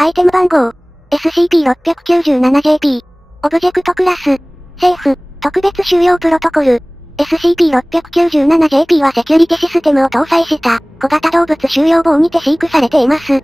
アイテム番号、SCP-697JP、オブジェクトクラス、政府、特別収容プロトコル、SCP-697JP はセキュリティシステムを搭載した小型動物収容房にて飼育されています。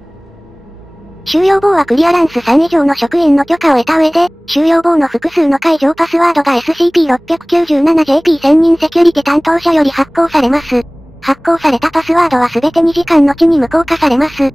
収容房はクリアランス3以上の職員の許可を得た上で、収容房の複数の解錠パスワードが SCP-697JP 専任セキュリティ担当者より発行されます。発行されたパスワードはすべて2時間後に無効化されます。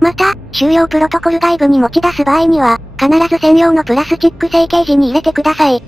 また、収容プロトコル外部に持ち出す場合には、必ず専用のプラスチック製ケージに入れてください。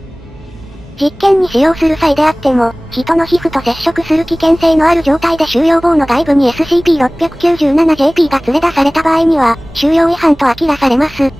実験に使用する際であっても、人の皮膚と接触する危険性のある状態で収容棒の外部に SCP-697JP が連れ出された場合には、収容違反と明らされます。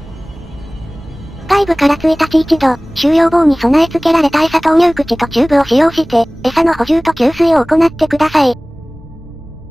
外部から1日一度、収容棒に備え付けられた餌投入口とチューブを使用して、餌の補充と給水を行ってください。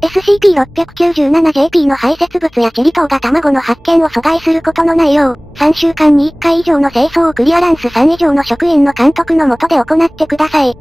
SCP-697JP の排泄物やチリ等が卵の発見を阻害することのないよう、3週間に1回以上の清掃をクリアランス3以上の職員の監督の下で行ってください。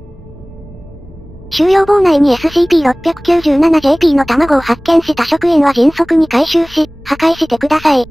収容房内に SCP-697JP の卵を発見した職員は迅速に回収し、破壊してください。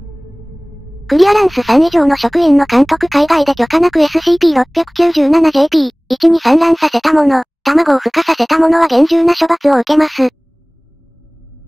クリアランス3以上の職員の監督海外で許可なく SCP-697JP、1に産卵させたもの、卵を孵化させたものは厳重な処罰を受けます。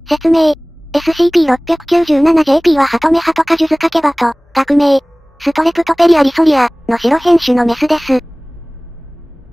説明。SCP-697JP はハトメハトカジュズカケバト、学名。ストレプトペリアリソリア、の白変種のメスです。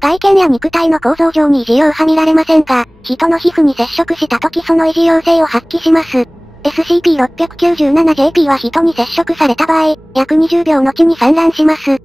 外見や肉体の構造上に異常は見られませんが、人の皮膚に接触した時その異常性を発揮します。SCP-697JP は人に接触された場合、約20秒後に産卵します。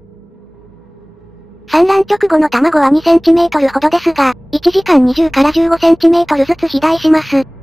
産卵直後の卵は 2cm ほどですが、1時間20から 15cm ずつ肥大します。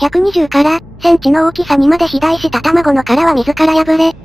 120からセンチの大きさにまで肥大した卵の殻は自ら破れ、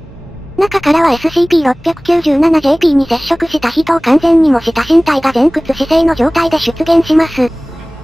中からは SCP-697JP に接触した人を完全にもした身体が前屈姿勢の状態で出現します。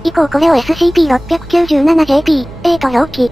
以降これを SCP-697JP、A と表記。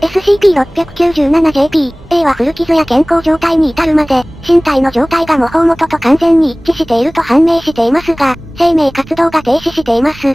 SCP-697JP、A は古傷や健康状態に至るまで、身体の状態が模倣元と完全に一致していると判明していますが、生命活動が停止しています。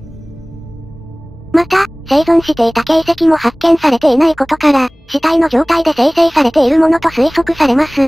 また、生存していた形跡も発見されていないことから、死体の状態で生成されているものと推測されます。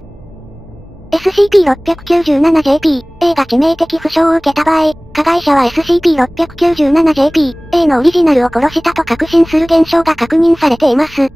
SCP-697JP、A が致命的負傷を受けた場合、加害者は SCP-697JP、A のオリジナルを殺したと確信する現象が確認されています。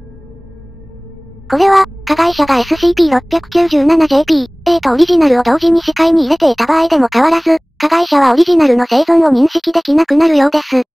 これは、加害者が SCP-697JP、A とオリジナルを同時に視界に入れていた場合でも変わらず、加害者はオリジナルの生存を認識できなくなるようです。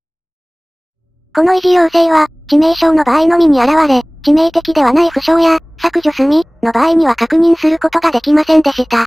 この異常要性は、致命傷の場合のみに現れ、致命的ではない負傷や、削除済み、の場合には確認することができませんでした。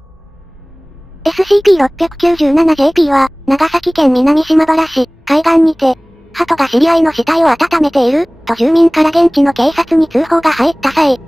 SCP-697JP は、長崎県南島原市、海岸にて、鳩が知り合いの死体を温めている、と住民から現地の警察に通報が入った際、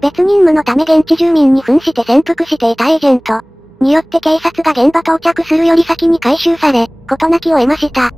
別任務のため現地住民に扮して潜伏していたエージェント、によって警察が現場到着するより先に回収され、事なきを得ました。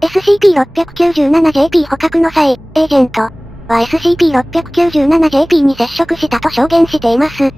SCP-697JP 捕獲の際、エージェントは SCP-697JP に接触したと証言しています。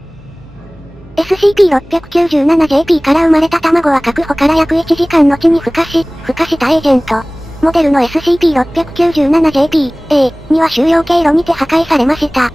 SCP-697JP から生まれた卵は確保から約1時間後に孵化し、孵化したエージェント。モデルの SCP-697JP、A には収容経路にて破壊されました。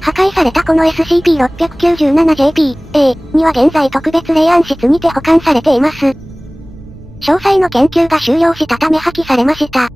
破壊されたこの SCP-697JP、A には現在特別霊安室にて保管されています。詳細の研究が終了したため破棄されました。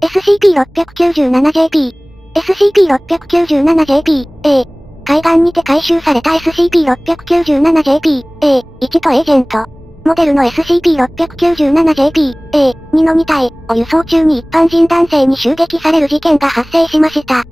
SCP-697JP、SCP-697JP、A、海岸にて回収された SCP-697JP、A、1とエージェント。モデルの SCP-697JP、A、2の2体。を輸送中に一般人男性に襲撃される事件が発生しました。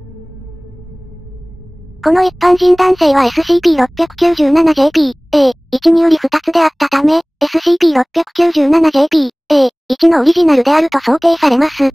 この一般人男性は SCP-697JP、A、1により2つであったため、SCP-697JP、A、1のオリジナルであると想定されます。エ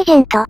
ージェントは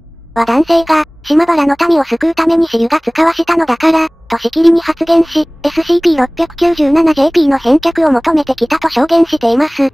男性が、島原の民を救うために私有が使わしたのだから、としきりに発言し、SCP-697JP の返却を求めてきたと証言しています。エ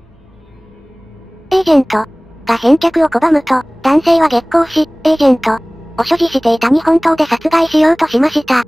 ージェントが返却を拒むと、男性は激高し、エージェントを所持していた日本刀で殺害しようとしました。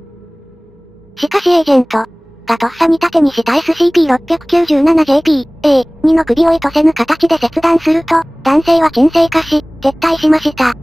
しかしエージェントがとっさに盾にした SCP-697JP、A、2の首を意図せぬ形で切断すると、男性は沈静化し、撤退しました。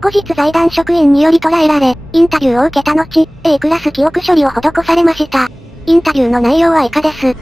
後日財団職員により捉えられ、インタビューを受けた後、A クラス記憶処理を施されました。インタビューの内容は以下です。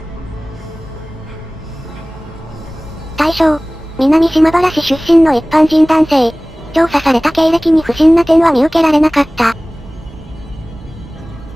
対象、南島原市出身の一般人男性。調査された経歴に不審な点は見受けられなかった。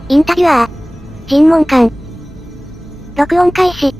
インタビュアー。尋問官。録音開始。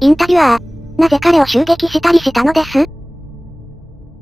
インタビュアー。なぜ彼を襲撃したりしたのです？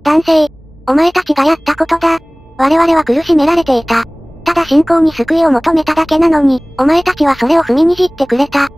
男性。お前たちがやったことだ。我々は苦しめられていた。ただ信仰に救いを求めただけなのに、お前たちはそれを踏みにじってくれた。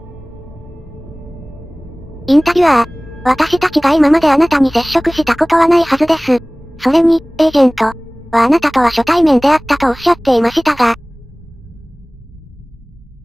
インタビュアー。私たちが今まであなたに接触したことはないはずです。それに、エージェントはあなたとは初対面であったとおっしゃっていましたが。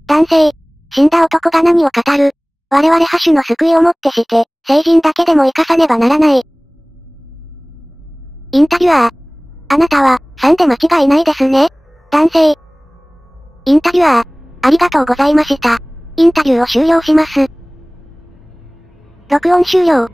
男性。死んだ男が何を語る。我々ハ種の救いをもってして、成人だけでも生かさねばならない。インタビュアー。あなたは、3で間違いないですね。男性。インタビュアー。ありがとうございました。インタビューを終了します。録音終了。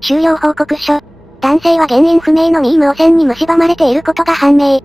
終了報告書。男性は原因不明のミーム汚染に蝕まれていることが判明。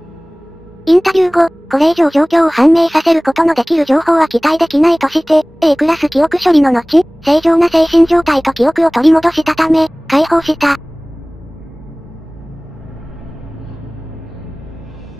インタビュー後、これ以上状況を判明させることのできる情報は期待できないとして、A クラス記憶処理の後、正常な精神状態と記憶を取り戻したため、解放した。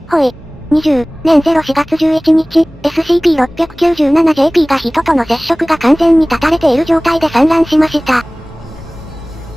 ほい。20年04月11日、SCP-697JP が人との接触が完全に断たれている状態で散乱しました。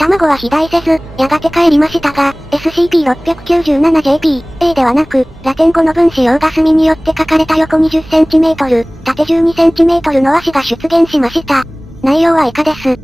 卵は肥大せず、やがて帰りましたが、SCP-697JP、A ではなく、ラテン語の分子用ガスミによって書かれた横 20cm、縦 12cm の和紙が出現しました。内容は以下です。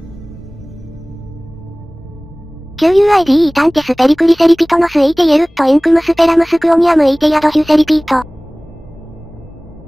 Qui de tantis periculis eripuit nos et eruit in quem speramus quoniam et adhuc eripiet。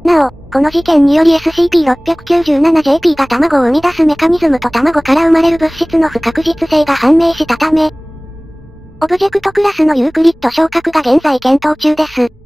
なお、この事件により SCP-697JP が卵を生み出すメカニズムと卵から生まれる物質の不確実性が判明したため、オブジェクトクラスのユークリッド昇格が現在検討中です。